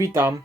Witam.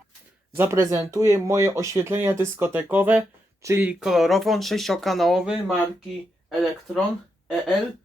Zaprezentuję moje oświetlenia dyskotekowe, czyli kolorofon sześciokanałowy marki Electron EL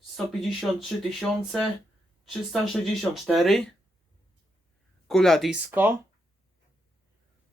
153 364 kula disco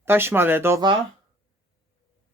taśma LEDowa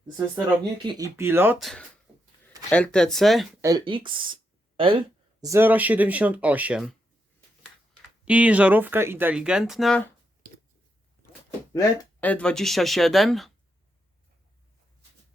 ze sterownikiem i pilot LTC LX L 078 i żarówka inteligentna LED E27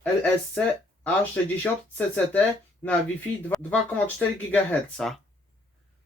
LSC A60 CCT na Wi-Fi 2,4 GHz.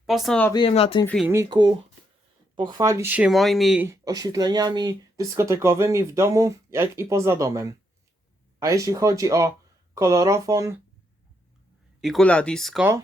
Postanowiłem na tym filmiku pochwalić się moimi oświetleniami dyskotekowymi w domu, jak i poza domem. A jeśli chodzi o kolorofon i kula disco,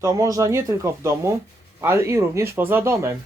to można nie tylko w domu, ale i również poza domem.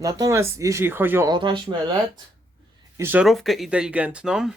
Natomiast jeśli chodzi o taśmę LED i żarówkę inteligentną,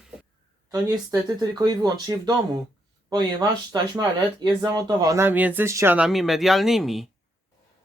to niestety tylko i wyłącznie w domu, ponieważ taśma LED jest zamontowana między ścianami medialnymi.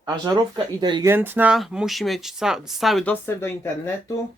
A żarówka inteligentna musi mieć ca stały dostęp do internetu,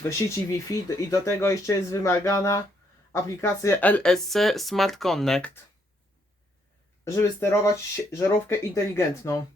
do sieci Wi-Fi i do tego jeszcze jest wymagana aplikacja LSC Smart Connect, żeby sterować żarówkę inteligentną.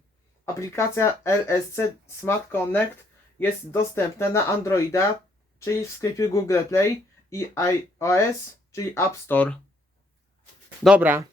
Aplikacja LSC Smart Connect jest dostępna na Androida, czyli w sklepie Google Play i iOS, czyli App Store. Dobra.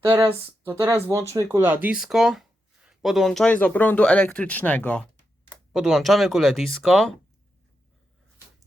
Teraz, to teraz włączmy kula disco, podłączając do prądu elektrycznego. Podłączamy kulę disco.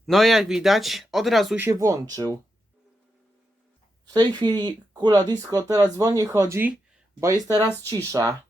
No i jak widać, od razu się włączył. W tej chwili kula disco teraz wolniej chodzi, bo jest teraz cisza.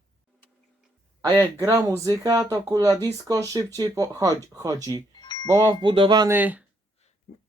A jak gra muzyka, to kula disco szybciej chodzi, chodzi, bo ma wbudowany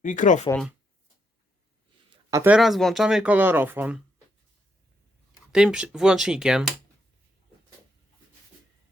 mikrofon. A teraz włączamy kolorofon. Tym włącznikiem.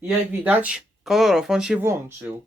Jak widać, kolorofon się włączył.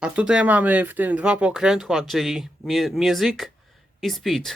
A tutaj mamy w tym dwa pokrętła, czyli music i speed.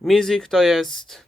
Music to jest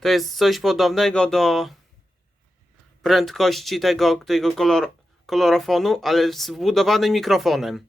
to jest coś podobnego do prędkości tego, tego kolor, kolorofonu, ale z wbudowanym mikrofonem.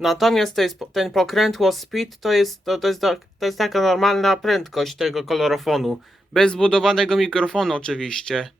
Natomiast to jest, ten pokrętło speed to jest, to, to, jest, tak- to jest taka normalna prędkość tego kolorofonu. Bez wbudowanego mikrofonu oczywiście.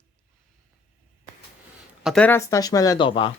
A teraz taśma LEDowa.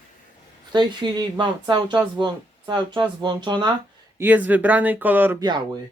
W tej chwili mam cały czas, włą- cały czas włączona i jest wybrany kolor biały.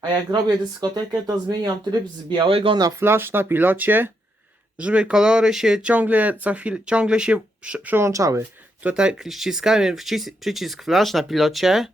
A jak robię dyskotekę, to zmieniam tryb z białego na flash na pilocie, żeby kolory się ciągle, co chwilę, ciągle się przy, przyłączały. Tutaj ściskamy wcis, przycisk flash na pilocie.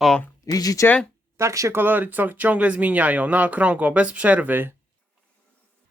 O, widzicie? Tak się kolory co, ciągle zmieniają, na okrągło, bez przerwy.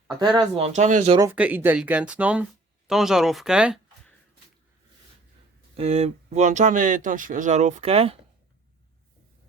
A teraz włączamy żarówkę inteligentną. Tą żarówkę. Yy, włączamy tą żarówkę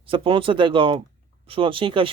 za pomocą tego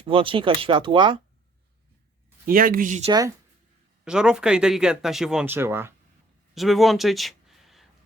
włącznika światła. I jak widzicie, żarówka inteligentna się włączyła. Żeby włączyć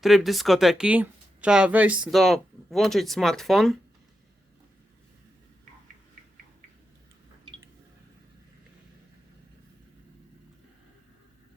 tryb dyskoteki, trzeba wejść do, włączyć smartfon.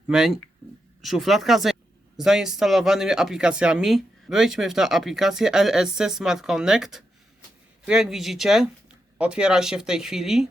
Men, szufladka z zainstalowanymi aplikacjami. Wejdźmy w tę aplikację LSC Smart Connect. Jak widzicie, otwiera się w tej chwili.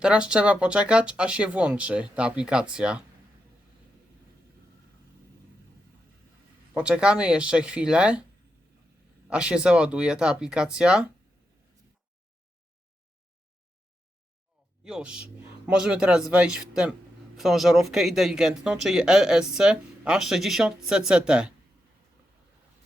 Teraz trzeba poczekać, aż się włączy ta aplikacja. Poczekamy jeszcze chwilę, aż się załaduje ta aplikacja. Już. Możemy teraz wejść w, tę w tą żarówkę inteligentną, czyli LSC A60 CCT.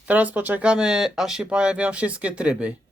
Teraz poczekamy, aż się pojawią wszystkie tryby.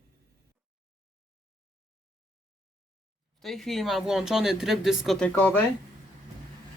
W tej chwili mam włączony tryb dyskotekowy.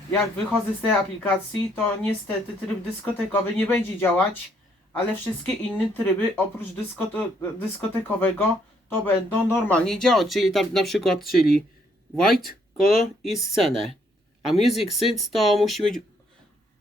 Jak wychodzę z tej aplikacji, to niestety tryb dyskotekowy nie będzie działać, ale wszystkie inne tryby oprócz dyskote dyskotekowego to będą normalnie działać, czyli tam na przykład, czyli white, color i scenę. A music synth to musi być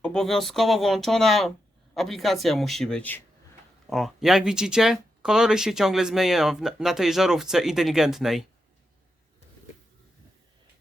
obowiązkowo włączona aplikacja musi być. O, jak widzicie, kolory się ciągle zmieniają na tej żarówce inteligentnej.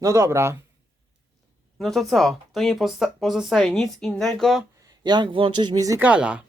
No dobra. No to co? To nie pozostaje nic innego, jak włączyć muzykala.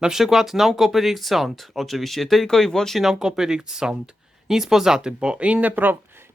Na przykład Copyright Sound, oczywiście, tylko i wyłącznie Copyright Sound. Nic poza tym, bo inne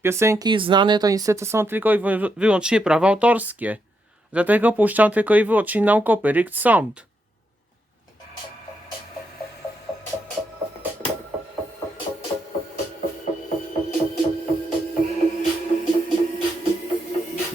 piosenki znane to niestety są tylko i wy- wyłącznie prawa autorskie. Dlatego puszczam tylko i wyłącznie Copyright Sound.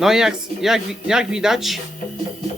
No i jak, jak, jak widać,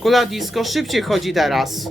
kula disco szybciej chodzi teraz.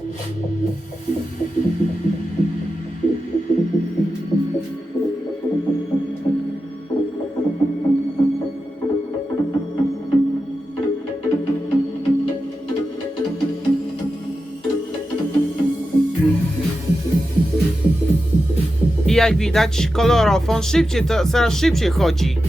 I jak widać, kolorofon szybciej, to coraz szybciej chodzi.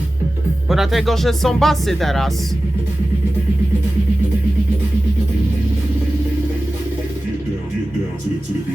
Bo dlatego, że są basy teraz.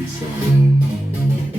To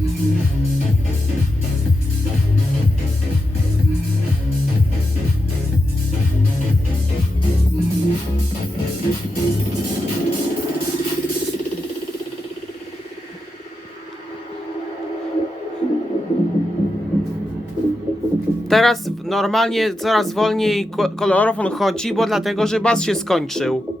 Teraz normalnie coraz wolniej ko- kolorofon chodzi, bo dlatego, że bas się skończył.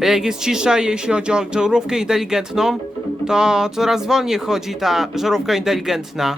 Jak jest cisza, jeśli chodzi o żarówkę inteligentną, to coraz wolniej chodzi ta żarówka inteligentna.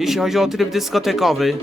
Jeśli chodzi o tryb dyskotekowy.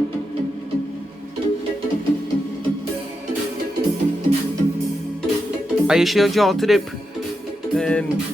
A jeśli chodzi o tryb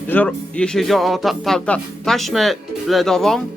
żar- jeśli chodzi o ta, ta, ta, taśmę LEDową,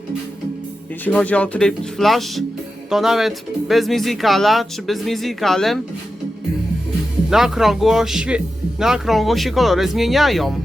jeśli chodzi o tryb flash, to nawet bez musicala czy bez musicalem na okrągło, na okrągło się kolory zmieniają.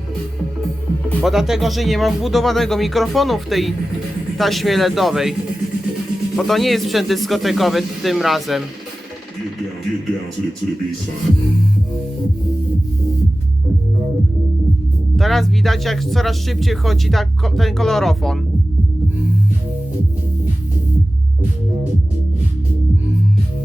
Bo dlatego, że nie ma wbudowanego mikrofonu w tej taśmie LEDowej. Bo to nie jest sprzęt dyskotekowy tym razem. Teraz widać jak coraz szybciej chodzi ta, ten kolorofon.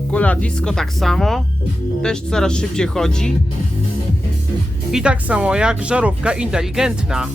Kula disco tak samo, też coraz szybciej chodzi. I tak samo jak żarówka inteligentna.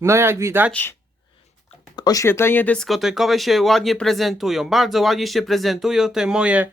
No jak widać, oświetlenie dyskotekowe się ładnie prezentują. Bardzo ładnie się prezentują te moje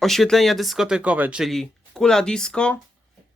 oświetlenia dyskotekowe, czyli kula disco,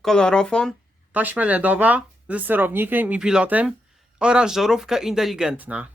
kolorofon, taśma LEDowa ze sterownikiem i pilotem oraz żarówka inteligentna.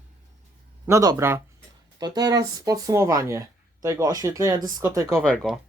No dobra, to teraz podsumowanie tego oświetlenia dyskotekowego.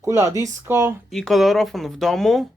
Kula disco i kolorofon w domu,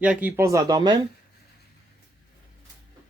jak i poza domem.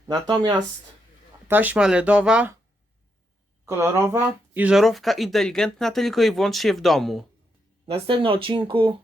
Natomiast taśma LEDowa, kolorowa i żarówka inteligentna tylko i wyłącznie w domu. W następnym odcinku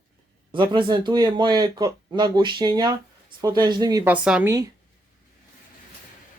zaprezentuję moje nagłośnienia z potężnymi basami,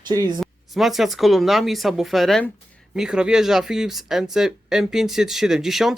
czyli z- wzmacniacz z kolumnami, subwooferem, mikrowieża Philips MC, M570,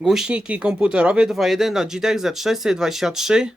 głośniki komputerowe 2.1 Logitech Z623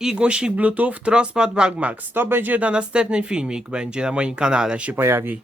i głośnik Bluetooth Trosmad Bagmax. To będzie na następny filmik, będzie na moim kanale się pojawi.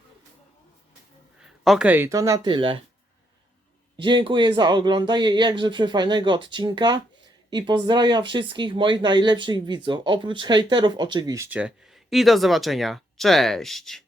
Okej, to na tyle. Dziękuję za oglądanie jakże przefajnego odcinka i pozdrawiam wszystkich moich najlepszych widzów, oprócz hejterów oczywiście. I do zobaczenia. Cześć!